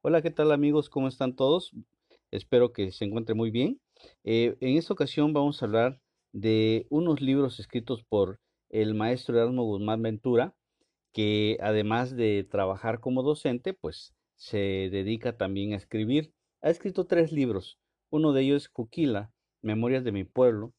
Hola, ¿qué tal amigos? ¿Cómo están todos? Espero que se encuentren muy bien. Eh, en esta ocasión vamos a hablar de unos libros escritos por el maestro Erasmo Guzmán Ventura, que además de trabajar como docente, pues se dedica también a escribir. Ha escrito tres libros. Uno de ellos es Cuquila, Memorias de mi pueblo.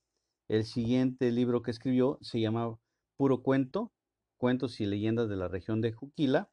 El siguiente libro que escribió se llama Puro Cuento, Cuentos y Leyendas de la región de Juquila.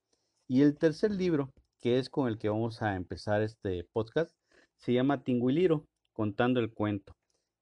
Y el tercer libro que es con el que vamos a empezar este podcast, se llama Tinguiliro, contando el cuento,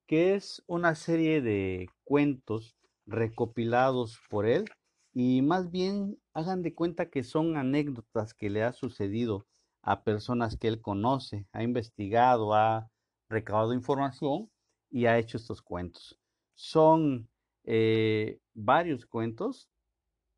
que es una serie de cuentos recopilados por él y más bien hagan de cuenta que son anécdotas que le ha sucedido a personas que él conoce, ha investigado, ha recabado información y ha hecho estos cuentos. Son eh, varios cuentos,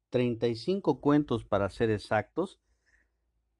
35 cuentos para ser exactos,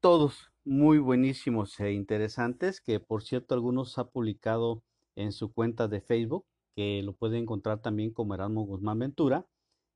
todos muy buenísimos e interesantes, que por cierto algunos ha publicado en su cuenta de Facebook, que lo pueden encontrar también como Erasmo Guzmán Ventura,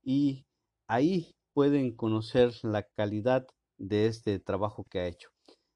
y ahí pueden conocer la calidad de este trabajo que ha hecho.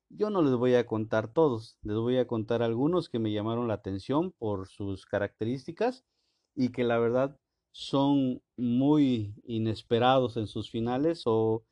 Yo no les voy a contar todos, les voy a contar algunos que me llamaron la atención por sus características y que la verdad son muy inesperados en sus finales o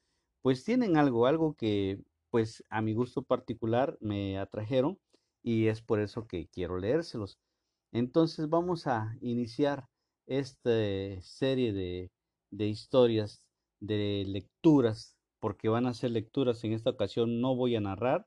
pues tienen algo, algo que pues a mi gusto particular me atrajeron y es por eso que quiero leérselos. Entonces vamos a iniciar esta serie de, de historias, de lecturas, porque van a ser lecturas. En esta ocasión no voy a narrar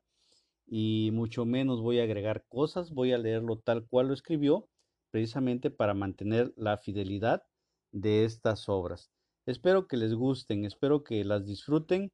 y mucho menos voy a agregar cosas, voy a leerlo tal cual lo escribió, precisamente para mantener la fidelidad de estas obras. Espero que les gusten, espero que las disfruten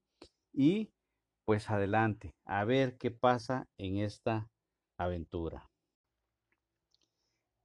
y pues adelante, a ver qué pasa en esta aventura.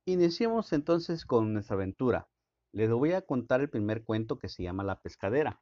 Iniciemos entonces con nuestra aventura. Les voy a contar el primer cuento que se llama La Pescadera.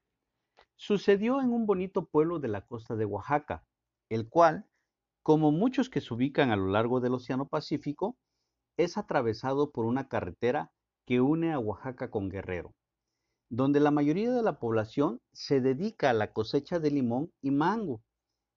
Sucedió en un bonito pueblo de la costa de Oaxaca, el cual, como muchos que se ubican a lo largo del Océano Pacífico, es atravesado por una carretera que une a Oaxaca con Guerrero, donde la mayoría de la población se dedica a la cosecha de limón y mango,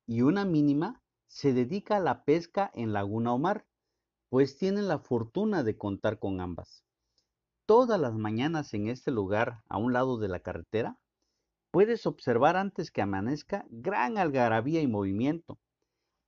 y una mínima se dedica a la pesca en laguna o mar, pues tienen la fortuna de contar con ambas. Todas las mañanas en este lugar, a un lado de la carretera, puedes observar antes que amanezca gran algarabía y movimiento.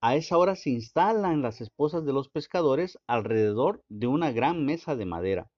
A esa hora se instalan las esposas de los pescadores alrededor de una gran mesa de madera,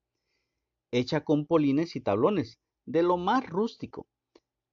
hecha con polines y tablones, de lo más rústico,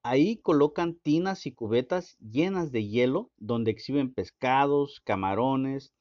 Ahí colocan tinas y cubetas llenas de hielo donde exhiben pescados, camarones,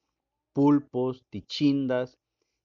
pulpos, tichindas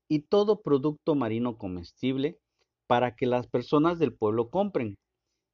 y todo producto marino comestible para que las personas del pueblo compren.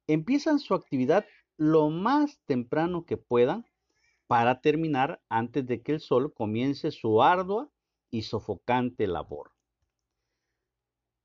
Empiezan su actividad lo más temprano que puedan para terminar antes de que el sol comience su ardua y sofocante labor.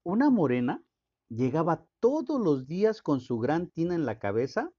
Una morena llegaba todos los días con su gran tina en la cabeza,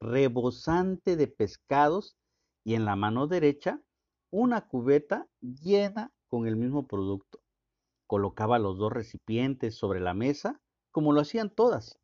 rebosante de pescados, y en la mano derecha una cubeta llena con el mismo producto. Colocaba los dos recipientes sobre la mesa, como lo hacían todas,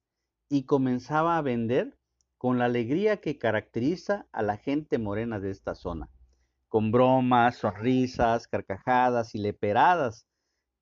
y comenzaba a vender con la alegría que caracteriza a la gente morena de esta zona, con bromas, sonrisas, carcajadas y leperadas,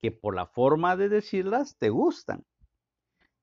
que por la forma de decirlas te gustan.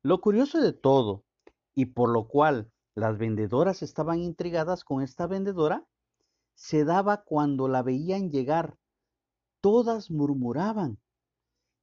Lo curioso de todo, y por lo cual las vendedoras estaban intrigadas con esta vendedora, se daba cuando la veían llegar. Todas murmuraban,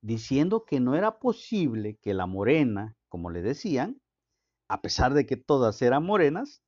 diciendo que no era posible que la morena, como le decían, a pesar de que todas eran morenas,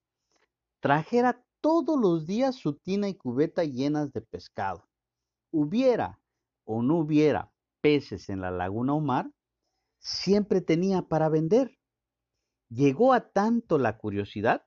trajera todos los días su tina y cubeta llenas de pescado. Hubiera o no hubiera peces en la laguna o mar, siempre tenía para vender. Llegó a tanto la curiosidad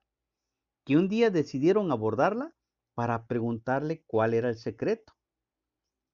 que un día decidieron abordarla para preguntarle cuál era el secreto.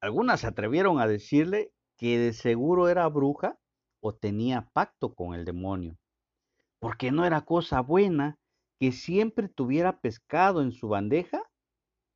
Algunas se atrevieron a decirle que de seguro era bruja o tenía pacto con el demonio, porque no era cosa buena que siempre tuviera pescado en su bandeja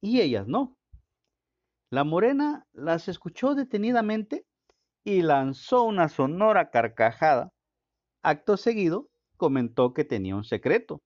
y ellas no. La morena las escuchó detenidamente y lanzó una sonora carcajada. Acto seguido, comentó que tenía un secreto,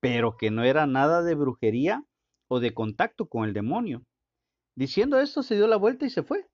pero que no era nada de brujería o de contacto con el demonio. Diciendo esto se dio la vuelta y se fue,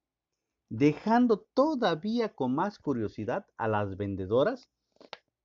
dejando todavía con más curiosidad a las vendedoras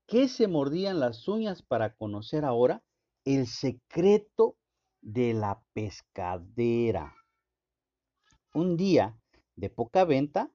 que se mordían las uñas para conocer ahora el secreto de la pescadera. Un día de poca venta,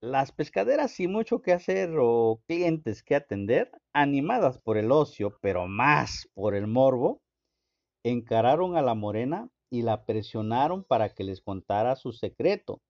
las pescaderas sin mucho que hacer o clientes que atender, animadas por el ocio, pero más por el morbo, encararon a la morena y la presionaron para que les contara su secreto.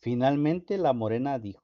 Finalmente la morena dijo,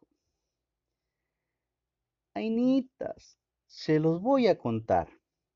Ainitas, se los voy a contar,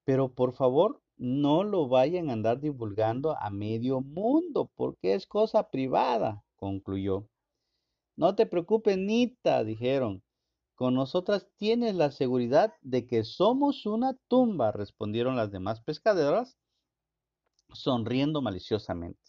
pero por favor no lo vayan a andar divulgando a medio mundo, porque es cosa privada, concluyó. No te preocupes, Nita, dijeron. Con nosotras tienes la seguridad de que somos una tumba, respondieron las demás pescaderas sonriendo maliciosamente.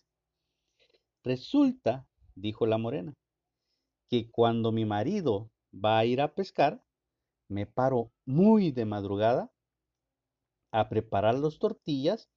Resulta, dijo la morena, que cuando mi marido va a ir a pescar, me paro muy de madrugada a preparar las tortillas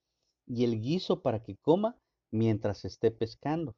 y el guiso para que coma mientras esté pescando.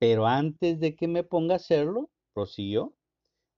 Pero antes de que me ponga a hacerlo, prosiguió,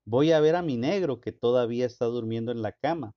voy a ver a mi negro que todavía está durmiendo en la cama.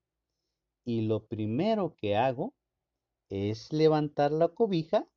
Y lo primero que hago es levantar la cobija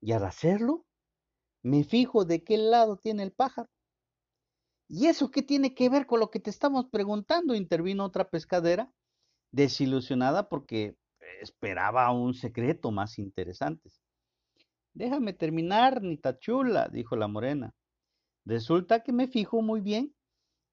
y al hacerlo me fijo de qué lado tiene el pájaro. ¿Y eso qué tiene que ver con lo que te estamos preguntando? intervino otra pescadera, desilusionada porque esperaba un secreto más interesante. Déjame terminar, Nita chula, dijo la morena. Resulta que me fijo muy bien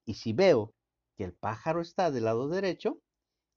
y si veo que el pájaro está del lado derecho,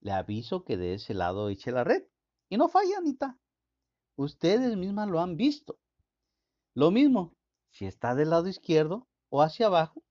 le aviso que de ese lado eche la red. Y no falla, Anita. Ustedes mismas lo han visto. Lo mismo, si está del lado izquierdo o hacia abajo,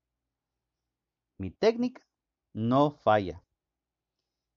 mi técnica no falla.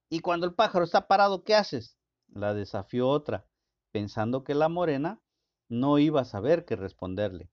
Y cuando el pájaro está parado, ¿qué haces? La desafió otra, pensando que la morena no iba a saber qué responderle.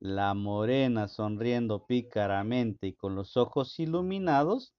La morena, sonriendo pícaramente y con los ojos iluminados,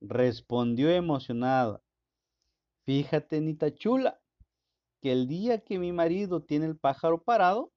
respondió emocionada. Fíjate, Nita chula, que el día que mi marido tiene el pájaro parado,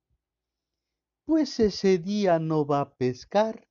pues ese día no va a pescar,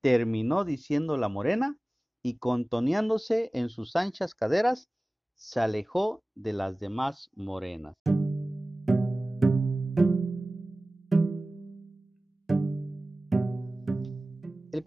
terminó diciendo la morena, y contoneándose en sus anchas caderas, se alejó de las demás morenas.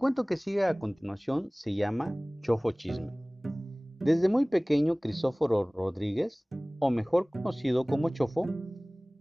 Cuento que sigue a continuación se llama Chofo Chisme. Desde muy pequeño, Crisóforo Rodríguez, o mejor conocido como Chofo,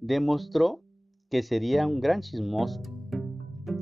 demostró que sería un gran chismoso.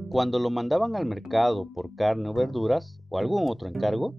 Cuando lo mandaban al mercado por carne o verduras o algún otro encargo,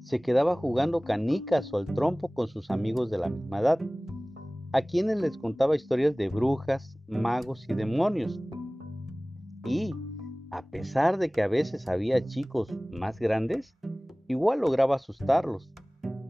se quedaba jugando canicas o al trompo con sus amigos de la misma edad, a quienes les contaba historias de brujas, magos y demonios. Y, a pesar de que a veces había chicos más grandes, igual lograba asustarlos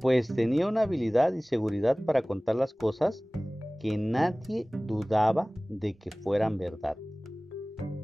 pues tenía una habilidad y seguridad para contar las cosas que nadie dudaba de que fueran verdad.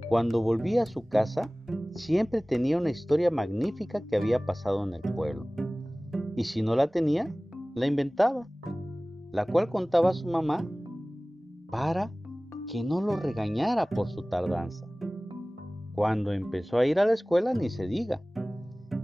Cuando volvía a su casa, siempre tenía una historia magnífica que había pasado en el pueblo. Y si no la tenía, la inventaba, la cual contaba a su mamá para que no lo regañara por su tardanza. Cuando empezó a ir a la escuela, ni se diga,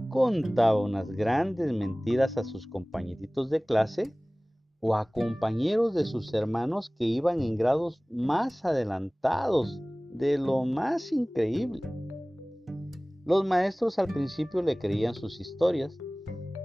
contaba unas grandes mentiras a sus compañeritos de clase o a compañeros de sus hermanos que iban en grados más adelantados de lo más increíble. Los maestros al principio le creían sus historias,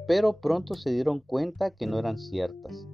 pero pronto se dieron cuenta que no eran ciertas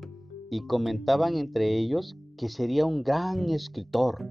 y comentaban entre ellos que sería un gran escritor,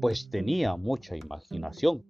pues tenía mucha imaginación,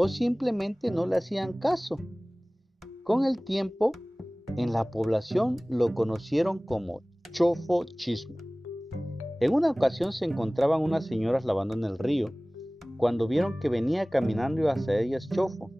o simplemente no le hacían caso con el tiempo, en la población lo conocieron como Chofo Chisme. En una ocasión se encontraban unas señoras lavando en el río cuando vieron que venía caminando hacia ellas Chofo.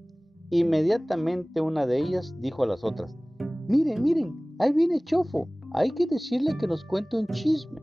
Inmediatamente una de ellas dijo a las otras, miren, miren, ahí viene Chofo, hay que decirle que nos cuente un chisme.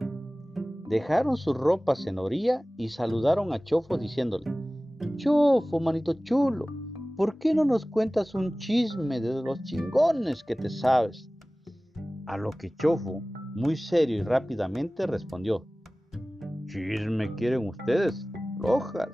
Dejaron sus ropas en orilla y saludaron a Chofo diciéndole, Chofo, manito chulo, ¿por qué no nos cuentas un chisme de los chingones que te sabes? A lo que Chofo, muy serio y rápidamente, respondió, Chisme quieren ustedes, lojas.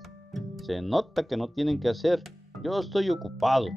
Se nota que no tienen que hacer. Yo estoy ocupado.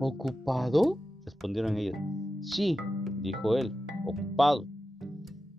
¿Ocupado? respondieron ellos. Sí, dijo él, ocupado.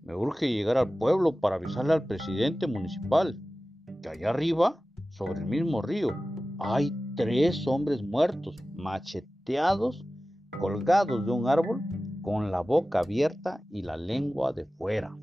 Me urge llegar al pueblo para avisarle al presidente municipal que allá arriba, sobre el mismo río, hay tres hombres muertos, macheteados, colgados de un árbol, con la boca abierta y la lengua de fuera.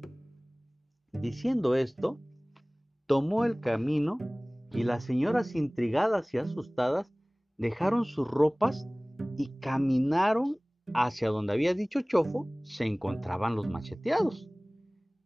Diciendo esto, tomó el camino y las señoras intrigadas y asustadas dejaron sus ropas y caminaron hacia donde había dicho Chofo se encontraban los macheteados.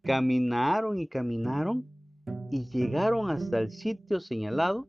Caminaron y caminaron y llegaron hasta el sitio señalado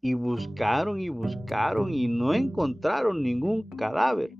y buscaron y buscaron y no encontraron ningún cadáver,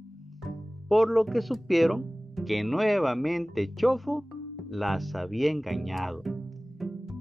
por lo que supieron que nuevamente Chofo las había engañado.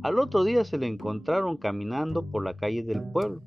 Al otro día se le encontraron caminando por la calle del pueblo.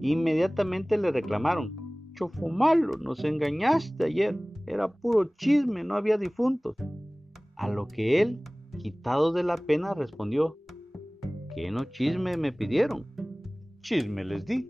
Inmediatamente le reclamaron, Chofo malo, nos engañaste ayer, era puro chisme, no había difuntos. A lo que él, quitado de la pena, respondió, ¿qué no chisme me pidieron? Chisme les di.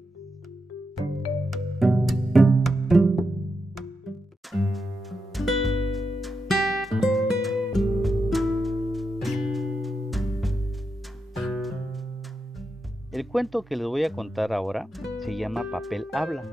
El cuento que les voy a contar ahora se llama Papel Habla.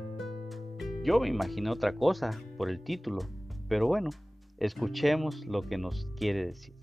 Yo me imaginé otra cosa por el título, pero bueno, escuchemos lo que nos quiere decir.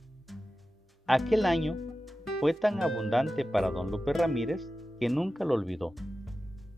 Aquel año fue tan abundante para don Lupe Ramírez que nunca lo olvidó,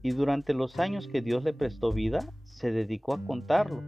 y durante los años que Dios le prestó vida, se dedicó a contarlo.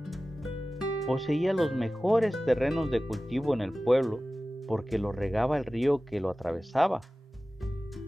Poseía los mejores terrenos de cultivo en el pueblo porque lo regaba el río que lo atravesaba.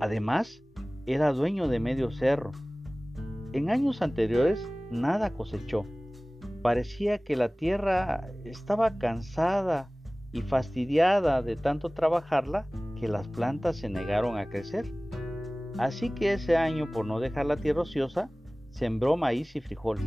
Además, era dueño de medio cerro. En años anteriores nada cosechó. Parecía que la tierra estaba cansada y fastidiada de tanto trabajarla que las plantas se negaron a crecer. Así que ese año, por no dejar la tierra ociosa, sembró maíz y frijol.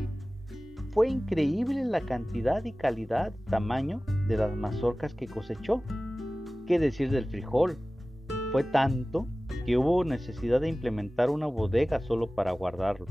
Fue increíble la cantidad y calidad, tamaño de las mazorcas que cosechó. ¿Qué decir del frijol? Fue tanto que hubo necesidad de implementar una bodega solo para guardarlo.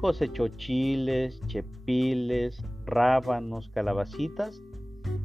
Cosechó chiles, chepiles, rábanos, calabacitas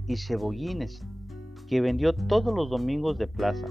y cebollines, que vendió todos los domingos de plaza.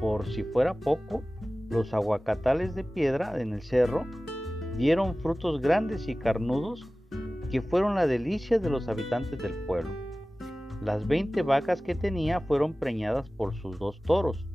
Por si fuera poco, los aguacatales de piedra en el cerro dieron frutos grandes y carnudos que fueron la delicia de los habitantes del pueblo. Las 20 vacas que tenía fueron preñadas por sus dos toros,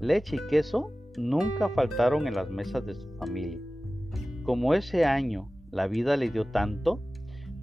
leche y queso nunca faltaron en las mesas de su familia. Como ese año la vida le dio tanto,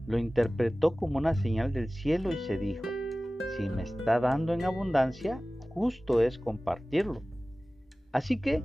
lo interpretó como una señal del cielo y se dijo, si me está dando en abundancia, justo es compartirlo. Así que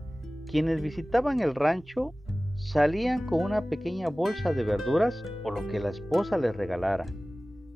quienes visitaban el rancho salían con una pequeña bolsa de verduras o lo que la esposa les regalara.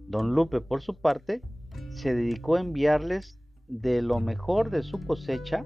Don Lupe, por su parte, se dedicó a enviarles de lo mejor de su cosecha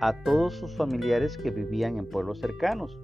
a todos sus familiares que vivían en pueblos cercanos.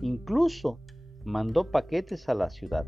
Incluso mandó paquetes a la ciudad.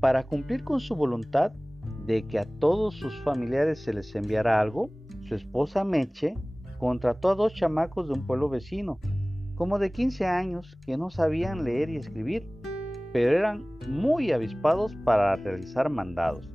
Para cumplir con su voluntad de que a todos sus familiares se les enviara algo, su esposa Meche contrató a dos chamacos de un pueblo vecino, como de 15 años, que no sabían leer y escribir, pero eran muy avispados para realizar mandados.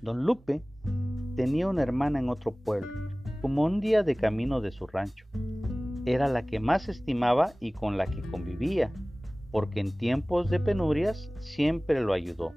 Don Lupe tenía una hermana en otro pueblo, como un día de camino de su rancho. Era la que más estimaba y con la que convivía, porque en tiempos de penurias siempre lo ayudó.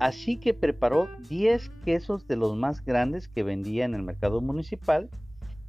Así que preparó 10 quesos de los más grandes que vendía en el mercado municipal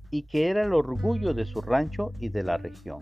y que era el orgullo de su rancho y de la región.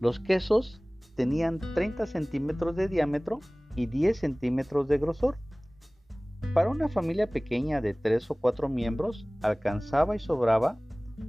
Los quesos tenían 30 centímetros de diámetro y 10 centímetros de grosor para una familia pequeña de tres o cuatro miembros alcanzaba y sobraba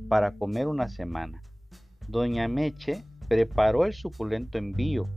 para comer una semana. Doña Meche preparó el suculento envío,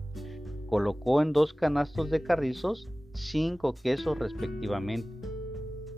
colocó en dos canastos de carrizos cinco quesos respectivamente.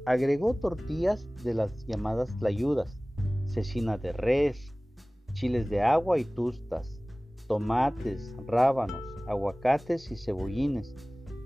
Agregó tortillas de las llamadas tlayudas, cecina de res, chiles de agua y tustas, tomates, rábanos, aguacates y cebollines,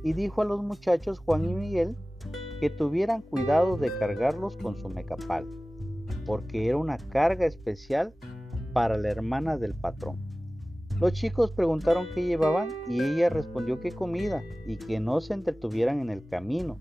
y dijo a los muchachos Juan y Miguel que tuvieran cuidado de cargarlos con su mecapal. porque era una carga especial para la hermana del patrón. Los chicos preguntaron qué llevaban y ella respondió que comida y que no se entretuvieran en el camino.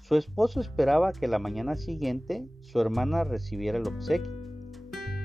Su esposo esperaba que la mañana siguiente su hermana recibiera el obsequio.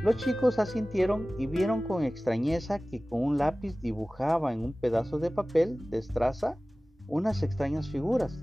Los chicos asintieron y vieron con extrañeza que con un lápiz dibujaba en un pedazo de papel de estraza unas extrañas figuras,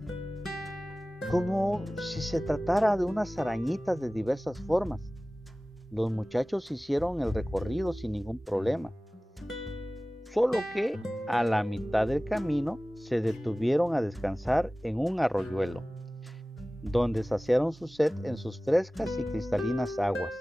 como si se tratara de unas arañitas de diversas formas. Los muchachos hicieron el recorrido sin ningún problema, solo que a la mitad del camino se detuvieron a descansar en un arroyuelo, donde saciaron su sed en sus frescas y cristalinas aguas.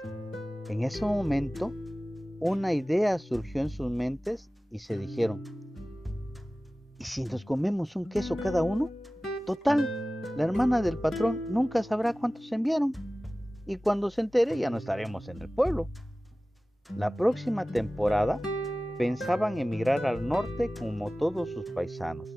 En ese momento, una idea surgió en sus mentes y se dijeron, ¿y si nos comemos un queso cada uno? Total, la hermana del patrón nunca sabrá cuántos enviaron y cuando se entere ya no estaremos en el pueblo. La próxima temporada pensaban emigrar al norte como todos sus paisanos.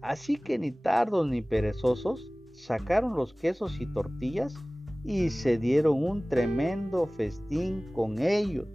Así que ni tardos ni perezosos sacaron los quesos y tortillas y se dieron un tremendo festín con ellos,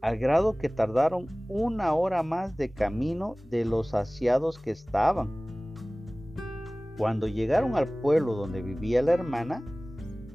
al grado que tardaron una hora más de camino de los saciados que estaban. Cuando llegaron al pueblo donde vivía la hermana,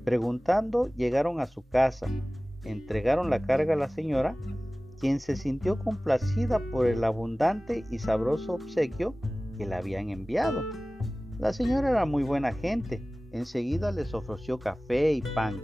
preguntando, llegaron a su casa, entregaron la carga a la señora, quien se sintió complacida por el abundante y sabroso obsequio que le habían enviado. La señora era muy buena gente, enseguida les ofreció café y pan.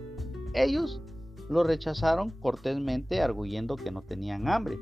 Ellos lo rechazaron cortésmente arguyendo que no tenían hambre,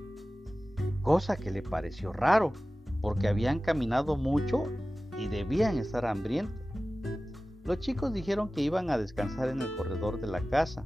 cosa que le pareció raro, porque habían caminado mucho y debían estar hambrientos. Los chicos dijeron que iban a descansar en el corredor de la casa.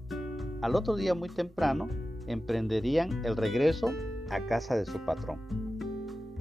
Al otro día muy temprano emprenderían el regreso a casa de su patrón.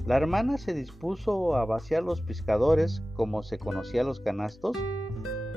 La hermana se dispuso a vaciar los pescadores como se conocía los canastos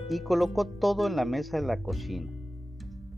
y colocó todo en la mesa de la cocina.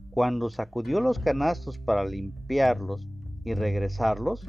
Cuando sacudió los canastos para limpiarlos y regresarlos,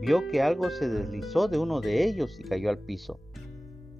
vio que algo se deslizó de uno de ellos y cayó al piso.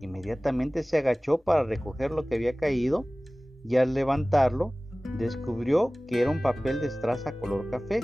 Inmediatamente se agachó para recoger lo que había caído y al levantarlo descubrió que era un papel de estraza color café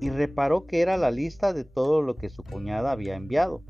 y reparó que era la lista de todo lo que su cuñada había enviado.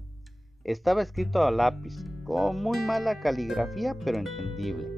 Estaba escrito a lápiz, con muy mala caligrafía pero entendible.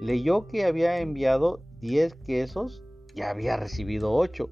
Leyó que había enviado 10 quesos y había recibido 8,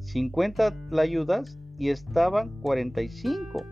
50 ayudas y estaban 45.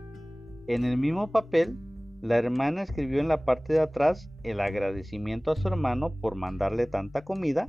En el mismo papel la hermana escribió en la parte de atrás el agradecimiento a su hermano por mandarle tanta comida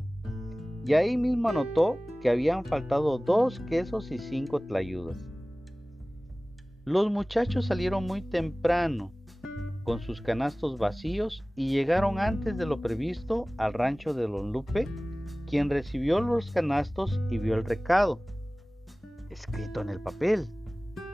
y ahí mismo anotó que habían faltado dos quesos y cinco tlayudas. Los muchachos salieron muy temprano con sus canastos vacíos y llegaron antes de lo previsto al rancho de Don Lupe, quien recibió los canastos y vio el recado, escrito en el papel.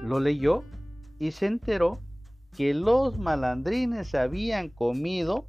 Lo leyó y se enteró que los malandrines habían comido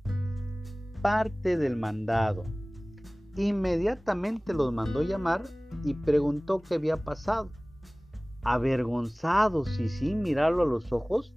parte del mandado. Inmediatamente los mandó llamar y preguntó qué había pasado. Avergonzados y sin mirarlo a los ojos,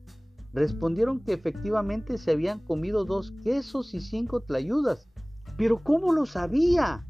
respondieron que efectivamente se habían comido dos quesos y cinco tlayudas. Pero ¿cómo lo sabía?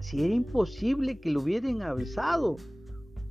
Si era imposible que lo hubieran avisado.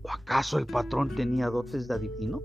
¿O acaso el patrón tenía dotes de adivino?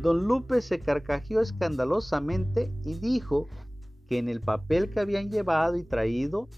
Don Lupe se carcajeó escandalosamente y dijo que en el papel que habían llevado y traído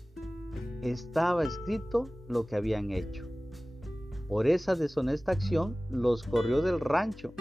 estaba escrito lo que habían hecho. Por esa deshonesta acción los corrió del rancho,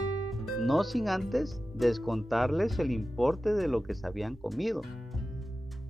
no sin antes descontarles el importe de lo que se habían comido.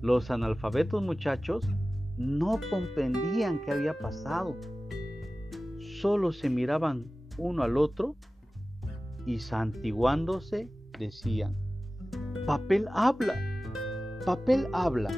Los analfabetos muchachos no comprendían qué había pasado, solo se miraban uno al otro y santiguándose decían, papel habla, papel habla.